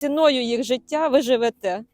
Ціною їх життя ви живете.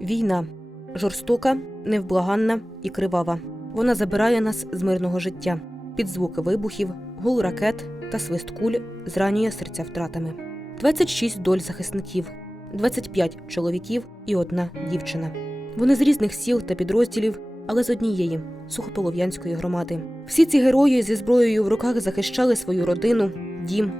Війна жорстока, невблаганна і кривава. Вона забирає нас з мирного життя. Під звуки вибухів, гул ракет та свист куль зранює серця втратами. 26 доль захисників, 25 чоловіків і одна дівчина. Вони з різних сіл та підрозділів, але з однієї сухополов'янської громади. Всі ці герої зі зброєю в руках захищали свою родину, дім,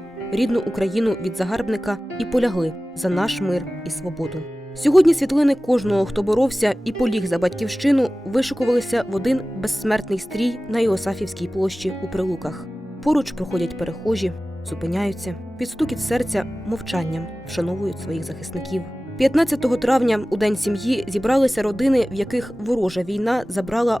рідну Україну від загарбника і полягли за наш мир і свободу. Сьогодні світлини кожного, хто боровся і поліг за батьківщину, вишукувалися в один безсмертний стрій на Іосафівській площі у Прилуках. Поруч проходять перехожі, зупиняються, під стукіт серця мовчанням вшановують своїх захисників. 15 травня, у день сім'ї, зібралися родини, в яких ворожа війна забрала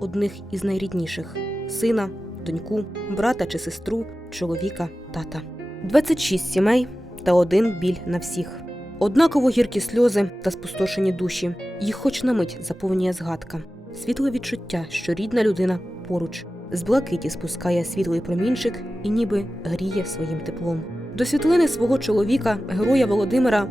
одних із найрідніших сина, доньку, брата чи сестру, чоловіка, тата. 26 сімей та один біль на всіх. Однаково гіркі сльози та спустошені душі. Їх хоч на мить заповнює згадка. Світле відчуття, що рідна людина поруч. З блакиті спускає світлий промінчик і ніби гріє своїм теплом. До світлини свого чоловіка, героя Володимира,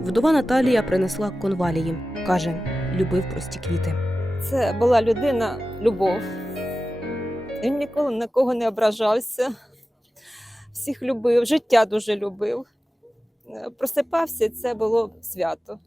вдова Наталія принесла конвалії. Каже, любив прості квіти. Це була людина любов. Він ніколи на кого не ображався, всіх любив, життя дуже любив. Е, Просипався, і це було свято.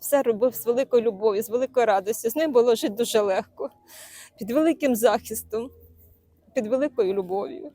Все робив з великою любов'ю, з великою радістю. З ним було жити дуже легко, під великим захистом, під великою любов'ю.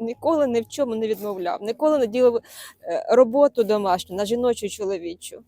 Ніколи ні в чому не відмовляв, ніколи не ділив е, роботу домашню на жіночу чоловічу.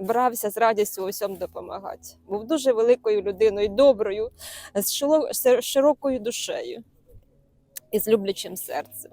Брався з радістю у всьому допомагати. Був дуже великою людиною, доброю, з широкою душею і з люблячим серцем.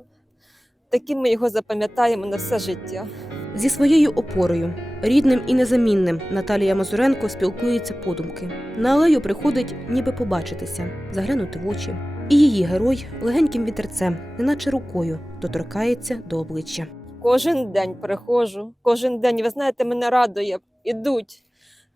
Таким ми його запам'ятаємо на все життя. Зі своєю опорою, рідним і незамінним, Наталія Мазуренко спілкується подумки. На алею приходить, ніби побачитися, заглянути в очі. І її герой легеньким вітерцем, неначе рукою, доторкається до обличчя. Кожен день приходжу, кожен день, ви знаєте, мене радує. Ідуть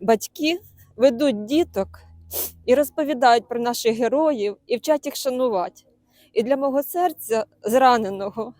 батьки, ведуть діток і розповідають про наших героїв і вчать їх шанувати. І для мого серця зраненого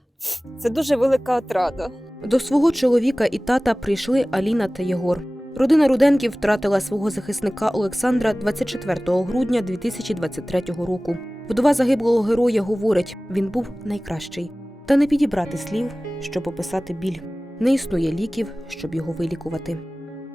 це дуже велика отрада. До свого чоловіка і тата прийшли Аліна та Єгор. Родина Руденків втратила свого захисника Олександра 24 грудня 2023 року. Вдова загиблого героя говорить, він був найкращий. Та не підібрати слів, щоб описати біль. Не існує ліків, щоб його вилікувати.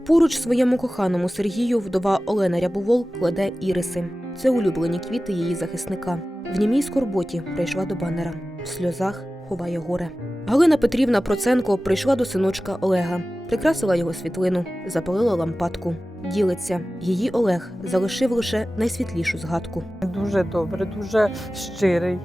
Поруч своєму коханому Сергію вдова Олена Рябовол кладе іриси. Це улюблені квіти її захисника. В німій скорботі прийшла до банера. В сльозах ховає горе. Галина Петрівна Проценко прийшла до синочка Олега, прикрасила його світлину, запалила лампадку. Ділиться, її Олег залишив лише найсвітлішу згадку. Дуже добре, дуже щирий.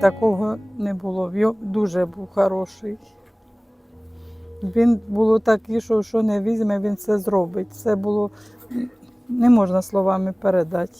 Такого не було. Він дуже був хороший. Він було такий, що що не візьме, він це зробить. Це було не можна словами передати.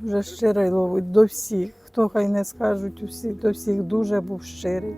Дуже щирий ловить до всіх. Хто хай не скажуть усі, до всіх дуже був щирий,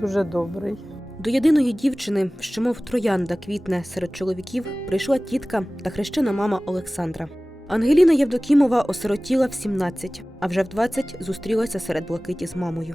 дуже добрий. До єдиної дівчини, що мов троянда квітне серед чоловіків, прийшла тітка та хрещена мама Олександра. Ангеліна Євдокімова осиротіла в 17, а вже в 20 зустрілася серед блакиті з мамою.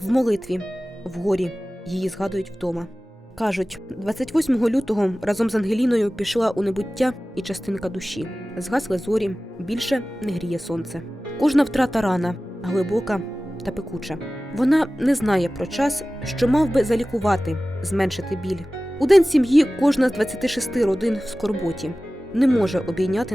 В молитві, в горі, її згадують вдома. Кажуть, 28 лютого разом з Ангеліною пішла у небуття і частинка душі. Згасли зорі, більше не гріє сонце. Кожна втрата рана, глибока та пекуча. Вона не знає про час, що мав би залікувати, зменшити біль. У день сім'ї кожна з 26 родин в скорботі не може обійняти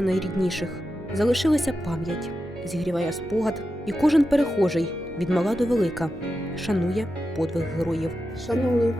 найрідніших. Залишилася пам'ять, зігріває спогад, і кожен перехожий від мала до велика шанує подвиг героїв. Шановні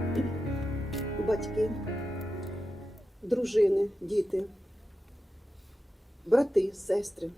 батьки, дружини, діти, брати, сестри,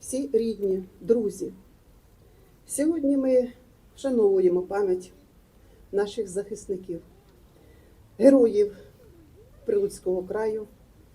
всі рідні, друзі. Сьогодні ми вшановуємо пам'ять наших захисників, героїв Прилуцького краю,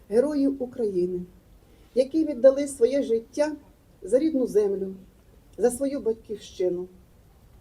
героїв України, які віддали своє життя за рідну землю, за свою батьківщину,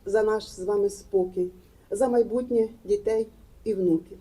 за наш з вами спокій за майбутнє дітей і внуків.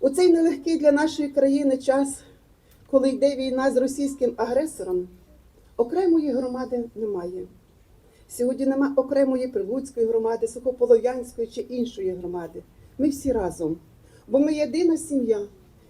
У цей нелегкий для нашої країни час, коли йде війна з російським агресором, окремої громади немає. Сьогодні нема окремої Прилуцької громади, Сухополов'янської чи іншої громади. Ми всі разом бо ми єдина сім'я,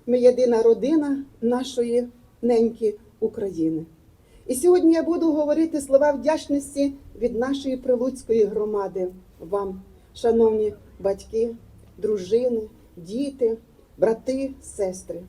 ми єдина родина нашої неньки України. І сьогодні я буду говорити слова вдячності від нашої прилуцької громади вам, шановні батьки, дружини, діти, брати, сестри.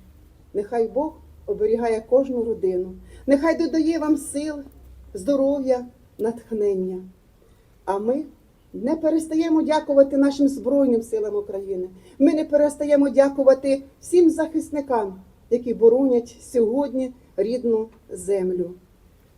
Нехай Бог оберігає кожну родину, нехай додає вам сил, здоров'я, натхнення. А ми не перестаємо дякувати нашим Збройним силам України. Ми не перестаємо дякувати всім захисникам, які боронять сьогодні рідну землю.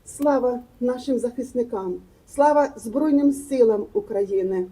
Слава нашим захисникам, слава Збройним силам України.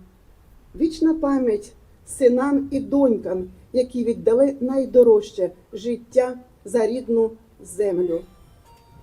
Вічна пам'ять синам і донькам, які віддали найдорожче життя за рідну землю.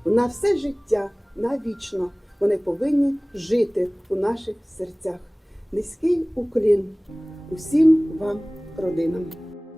На все життя, навічно вони повинні жити у наших серцях. Низький уклін усім вам, родинам.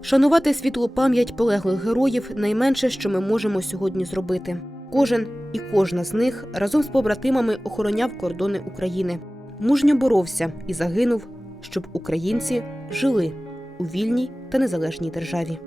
Шанувати світлу пам'ять полеглих героїв найменше, що ми можемо сьогодні зробити. Кожен і кожна з них разом з побратимами охороняв кордони України. Мужньо боровся і загинув, щоб українці жили у вільній та незалежній державі.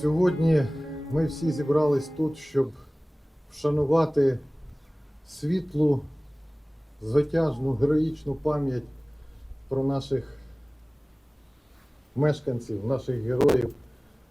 Сьогодні ми всі зібрались тут, щоб вшанувати світлу, звитяжну, героїчну пам'ять про наших мешканців, наших героїв,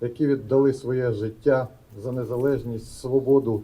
які віддали своє життя за незалежність, свободу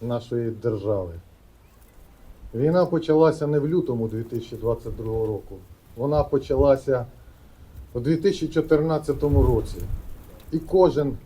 нашої держави. Війна почалася не в лютому 2022 року. Вона почалася у 2014 році. І кожен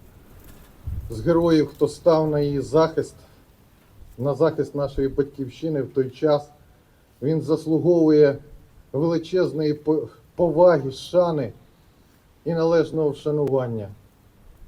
з героїв, хто став на її захист, на захист нашої батьківщини в той час, він заслуговує величезної поваги, шани і належного вшанування.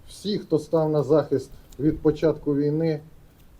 Всі, хто став на захист від початку війни,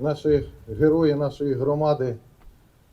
наші герої нашої громади,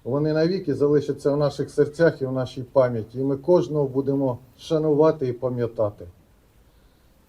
вони навіки залишаться в наших серцях і в нашій пам'яті. І ми кожного будемо шанувати і пам'ятати.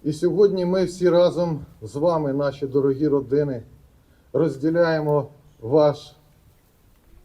І сьогодні ми всі разом з вами, наші дорогі родини, розділяємо ваш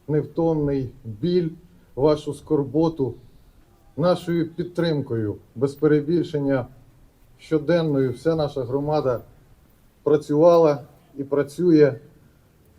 невтомний біль, вашу скорботу, нашою підтримкою, без перебільшення щоденною. Вся наша громада працювала і працює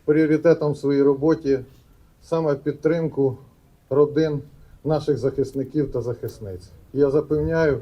пріоритетом своїй роботі саме підтримку родин наших захисників та захисниць. Я запевняю,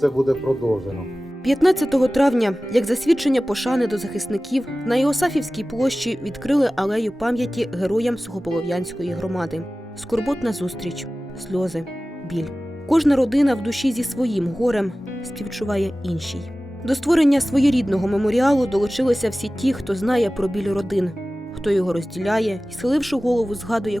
це буде продовжено. 15 травня, як засвідчення пошани до захисників, на Іосафівській площі відкрили алею пам'яті героям Сухополов'янської громади. Скорботна зустріч, сльози, біль. Кожна родина в душі зі своїм горем співчуває іншій. До створення своєрідного меморіалу долучилися всі ті, хто знає про біль родин, хто його розділяє і, схиливши голову, згадує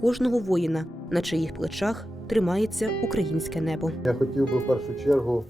кожного воїна, на чиїх плечах тримається українське небо. Я хотів би в першу чергу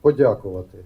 подякувати,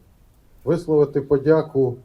висловити подяку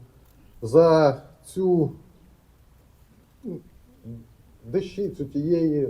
за цю дещицю тієї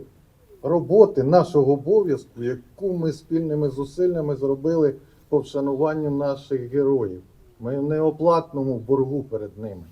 роботи, нашого обов'язку, яку ми спільними зусиллями зробили по вшануванню наших героїв. Ми в неоплатному боргу перед ними.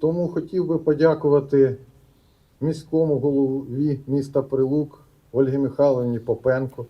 Тому хотів би подякувати міському голові міста Прилук Ольгі Михайловні Попенко,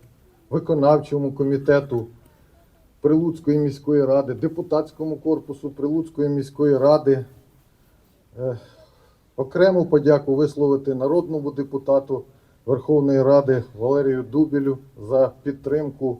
виконавчому комітету Прилуцької міської ради, депутатському корпусу Прилуцької міської ради. Е, Окрему подяку висловити народному депутату Верховної Ради Валерію Дубілю за підтримку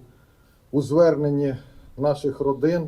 у зверненні наших родин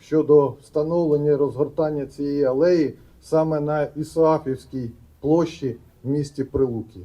щодо встановлення і розгортання цієї алеї саме на Ісоафівській площі в місті Прилуки.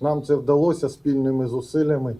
Нам це вдалося спільними зусиллями,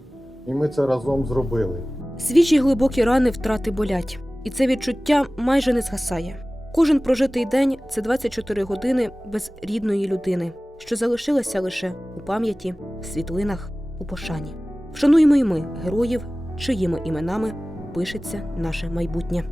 і ми це разом зробили. Свіжі глибокі рани втрати болять, і це відчуття майже не згасає. Кожен прожитий день це 24 години без рідної людини, що залишилася лише у пам'яті, в світлинах, у пошані. Вшануємо й ми героїв, чиїми іменами пишеться наше майбутнє.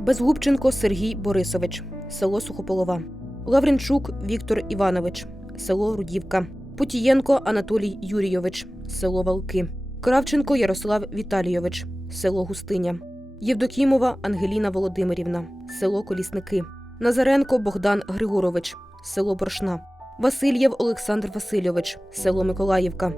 Безгубченко Сергій Борисович, село Сухополова. Лавренчук Віктор Іванович, село Рудівка. Потієнко Анатолій Юрійович, село Валки. Кравченко Ярослав Віталійович, село Густиня. Євдокімова Ангеліна Володимирівна, село Колісники. Назаренко Богдан Григорович, село Боршна. Васильєв Олександр Васильович, село Миколаївка.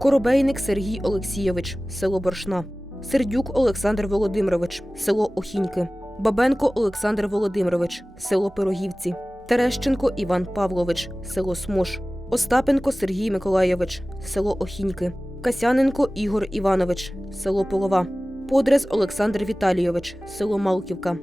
Коробейник Сергій Олексійович, село Боршна. Сердюк Олександр Володимирович, село Охіньки. Бабенко Олександр Володимирович, село Пирогівці, Терещенко Іван Павлович, село Смош, Остапенко Сергій Миколайович, село Охіньки, Касяненко Ігор Іванович, село Полова, Подрез Олександр Віталійович, село Малківка,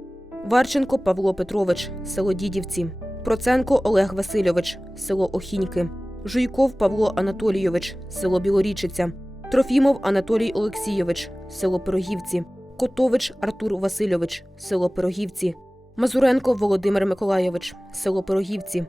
Варченко Павло Петрович, село Дідівці, Проценко Олег Васильович, село Охіньки, Жуйков Павло Анатолійович, село Білорічиця, Трофімов Анатолій Олексійович, село Пирогівці, Котович Артур Васильович, село Пирогівці, Мазуренко Володимир Миколайович, село Пирогівці,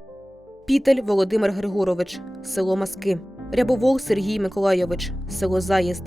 Пітель Володимир Григорович, село Маски, Рябовол Сергій Миколайович, село Заїзд,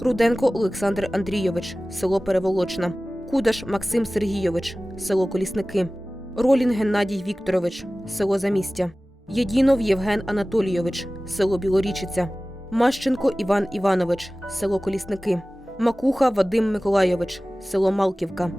Руденко Олександр Андрійович, село Переволочна, Кудаш Максим Сергійович, село Колісники, Ролін Геннадій Вікторович, село Замістя, Єдінов Євген Анатолійович, село Білорічиця, Мащенко Іван Іванович, село Колісники, Макуха Вадим Миколайович, село Малківка,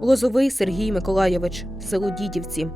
Лозовий Сергій Миколайович, село Дідівці,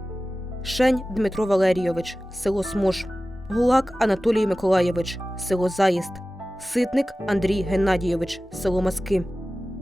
Шень Дмитро Валерійович, село Смош, Гулак Анатолій Миколайович, село Заїзд, Ситник Андрій Геннадійович, село Маски.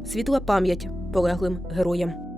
Світла пам'ять полеглим героям.